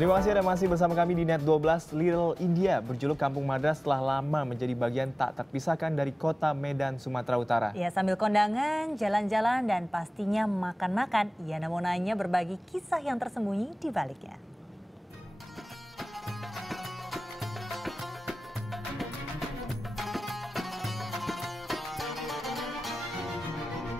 Terima kasih Anda masih bersama kami di Net 12 Little India berjuluk Kampung Madras setelah lama menjadi bagian tak terpisahkan dari kota Medan, Sumatera Utara. Ya sambil kondangan, jalan-jalan dan pastinya makan-makan, Yana mau nanya berbagi kisah yang tersembunyi di baliknya.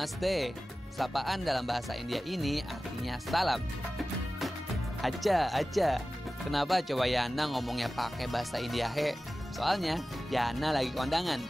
Namaste. Sapaan dalam bahasa India ini artinya salam. Aja, aja. Kenapa coba Yana ngomongnya pakai bahasa India he? Soalnya Yana lagi kondangan.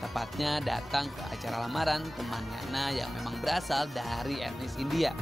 Tepatnya datang ke acara lamaran teman Yana yang memang berasal dari etnis India.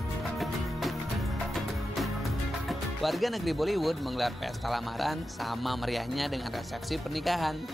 Warga negeri Bollywood menggelar pesta lamaran sama meriahnya dengan resepsi pernikahan.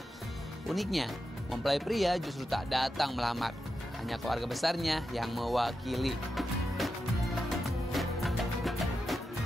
Uniknya, mempelai pria justru tak datang melamar, hanya keluarga besarnya yang mewakili.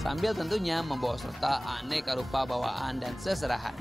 Sambil tentunya membawa serta aneka rupa bawaan dan seserahan.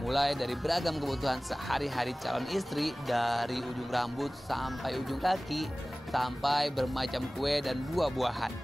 Mulai dari beragam kebutuhan sehari-hari calon istri dari ujung rambut sampai ujung kaki sampai bermacam kue dan buah-buahan.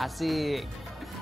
Asik.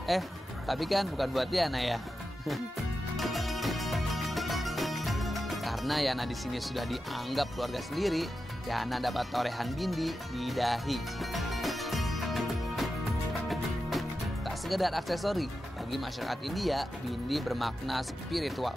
Eh, tapi kan bukan buat Yana ya. Karena Yana di sini sudah dianggap keluarga sendiri, Yana dapat torehan bindi di dahi. Tak sekedar aksesori, bagi masyarakat India, bindi bermakna spiritual.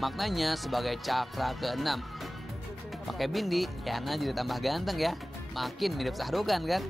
Maknanya sebagai cakra keenam. Pakai bindi, Yana jadi tambah ganteng ya. Makin mirip Sahrukan kan?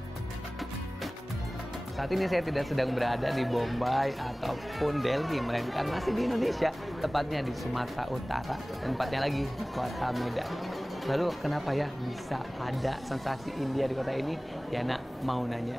Saat ini saya tidak sedang berada di Bombay ataupun Delhi, melainkan masih di Indonesia, tepatnya di Sumatera Utara, tempatnya lagi di kota Medan. Lalu kenapa ya bisa ada sensasi India di kota ini? Ya nak mau nanya.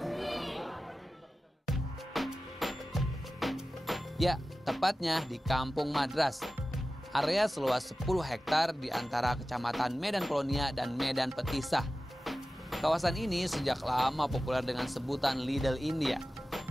Ya, tepatnya di Kampung Madras. Area seluas 10 hektar di antara kecamatan Medan Kolonia dan Medan Petisah. Kawasan ini sejak lama populer dengan sebutan Lidl India.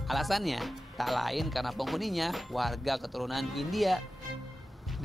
Alasannya tak lain karena penghuninya warga keturunan India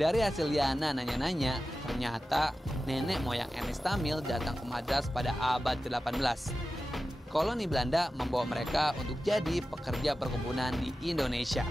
dari hasil Yana nanya-nanya, ternyata nenek moyang etnis Tamil datang ke Madras pada abad ke-18. Koloni Belanda membawa mereka untuk jadi pekerja perkebunan di Indonesia.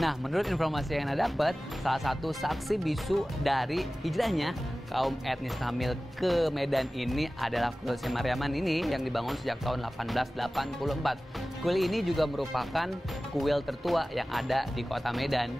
Nah, menurut informasi yang Anda dapat, salah satu saksi bisu dari hijrahnya kaum etnis Tamil ke Medan ini adalah Kuil Semariaman ini yang dibangun sejak tahun 1884. Kuil ini juga merupakan kuil tertua yang ada di kota Medan.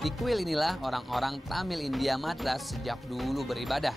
Di kuil inilah orang-orang Tamil India Madras sejak dulu beribadah.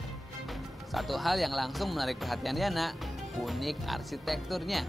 Satu hal yang langsung menarik perhatian Diana, unik arsitekturnya.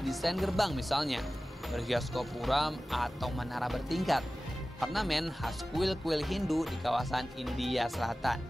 Desain gerbang misalnya, berhias kopuram atau menara bertingkat. Ornamen khas kuil-kuil Hindu di kawasan India Selatan.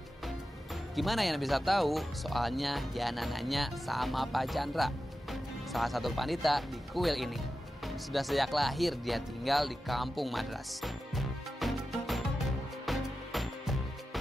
Gimana yang bisa tahu? Soalnya Diana nanya sama Pak Chandra salah satu panita di kuil ini. Sudah sejak lahir dia tinggal di kampung Madras.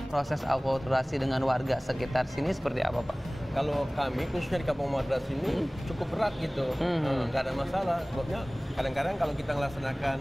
Proses akulturasi dengan warga sekitar sini seperti apa Pak? Kalau kami khususnya di kampung Madras ini hmm. cukup berat gitu, hmm. nggak ada masalah. Sebabnya kadang-kadang kalau kita melaksanakan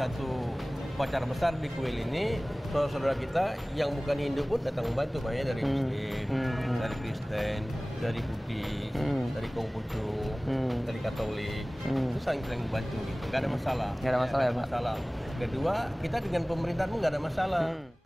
satu upacara besar di kuil ini, saudara-saudara kita yang bukan Hindu pun datang membantu, banyak dari hmm. Muslim, hmm. dari Kristen, dari Buddhis, hmm. dari Konghucu, hmm. dari Katolik, hmm. itu saling saling membantu gitu, nggak ada masalah. Nggak ada masalah ya, ya Pak. Masalah. Kedua, kita dengan pemerintah pun nggak ada masalah. Hmm.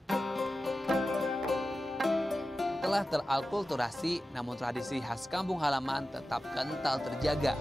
Telah teralkulturasi, namun tradisi khas kampung halaman tetap kental terjaga.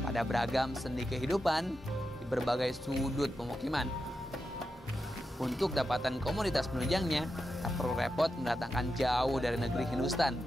Pada beragam sendi kehidupan, di berbagai sudut pemukiman, untuk dapatan komunitas penunjangnya, tak perlu repot mendatangkan jauh dari negeri Hindustan.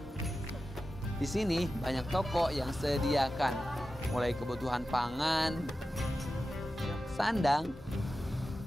Di sini banyak toko yang sediakan mulai kebutuhan pangan, sandang,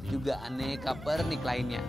juga aneka pernik lainnya.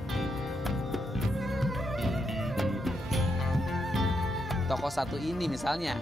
Toko satu ini misalnya,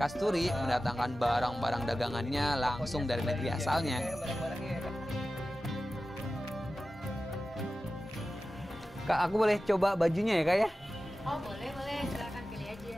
Kasturi mendatangkan barang-barang dagangannya langsung dari negeri asalnya. Kak, aku boleh coba bajunya ya, Kak ya? Oh, boleh, boleh. Silakan pilih aja.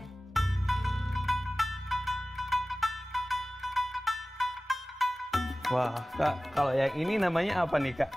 Wah, Kak, kalau yang ini namanya apa nih, Kak?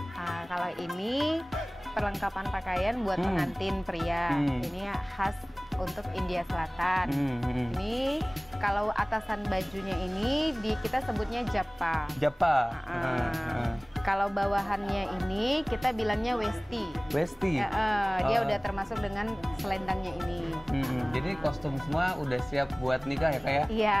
Nah, kalau ini perlengkapan pakaian buat Hmm. pengantin pria. Hmm. Ini khas untuk India Selatan. Hmm, hmm. Ini kalau atasan bajunya ini di kita sebutnya japa. Japa. Ah, Ah, ah. Kalau bawahannya ini kita bilangnya westi. Westi. Ya, eh, dia Oh. udah termasuk dengan selendangnya ini. Hmm, hmm. Jadi kostum semua udah siap buat nikah ya, Kak ya? Iya.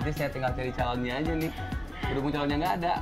Jadi saya tinggal cari calonnya aja nih. Berhubung calonnya nggak ada,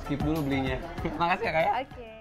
skip dulu belinya. Makasih ya, Kak ya. Oke.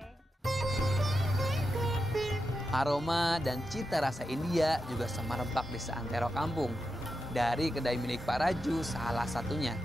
Aroma dan cita rasa India juga semerbak di seantero kampung. Dari kedai milik Pak Raju salah satunya.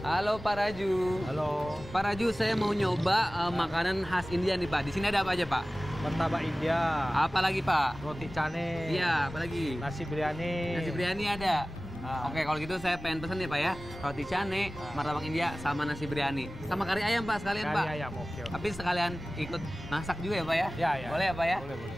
Halo Pak Raju. Halo, Pak Raju, saya mau nyoba eh, makanan khas India nih Pak. Di sini ada apa aja Pak? martabak India, Apa lagi Pak? roti cane, Iya, apa lagi? nasi biryani. Nasi biryani ada. Ah. Oke, kalau gitu saya pengen pesen nih Pak ya. Roti cane, martabak India, sama nasi biryani. Sama kari ayam Pak sekalian Kari Pak. ayam, oke. oke. Tapi sekalian ikut masak juga ya Pak ya? Ya, ya. Boleh ya Pak ya? Boleh, boleh.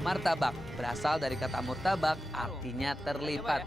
Martabak berasal dari kata murtabak artinya terlipat.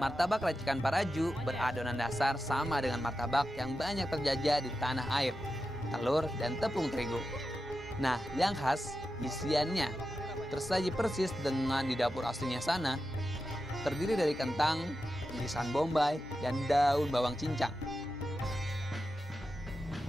Martabak racikan Paraju beradonan dasar sama dengan martabak yang banyak terjajah di tanah air, telur dan tepung terigu. Nah, yang khas isiannya tersaji persis dengan di dapur aslinya sana, terdiri dari kentang, irisan bombay, dan daun bawang cincang.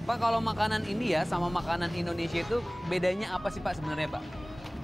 Pak, kalau makanan India sama makanan Indonesia itu bedanya apa sih Pak sebenarnya Pak?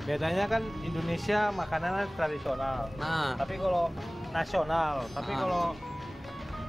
Bedanya kan Indonesia makanannya tradisional. Nah, Tapi kalau nasional, tapi Ah. kalau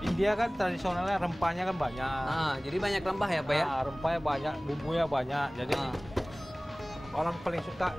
India kan tradisionalnya rempahnya kan banyak. nah jadi banyak rempah ya Pak ya? Nah, rempahnya banyak, bumbunya banyak. Jadi Ah, orang paling suka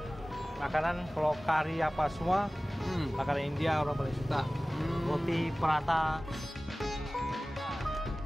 makanan kalau kari apa semua, hmm, makanan India orang paling suka. hmm. Roti prata.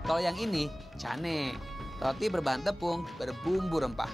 Kalau yang ini, cane. Roti berbahan tepung, berbumbu rempah.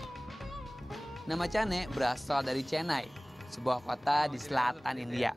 Nama cane berasal dari Chennai, sebuah kota di selatan India.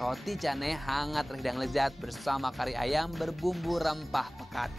Roti cane hangat terhidang lezat bersama kari ayam berbumbu rempah pekat.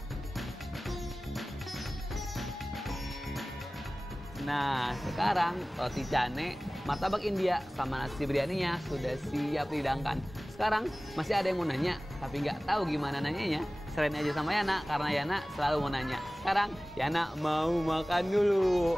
Nah, sekarang roti cane, martabak India sama nasi biryaninya sudah siap dihidangkan. Sekarang masih ada yang mau nanya, tapi nggak tahu gimana nanyanya. Selain aja sama Yana, karena Yana selalu mau nanya. Sekarang Yana mau makan dulu.